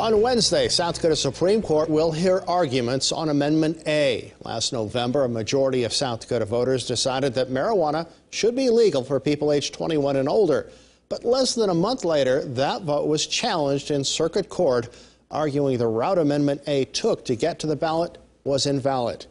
On Wednesday, South Dakota Supreme Court will hear arguments on Amendment A. Last November, a majority of South Dakota voters decided that marijuana should be legal for people aged 21 and older. But less than a month later, that vote was challenged in circuit court, arguing the route Amendment A took to get to the ballot was invalid.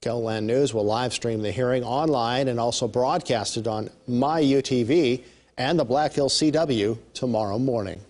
KELOLAND News will live stream the hearing online and also broadcast it on MyUTV and the Black Hill CW tomorrow morning.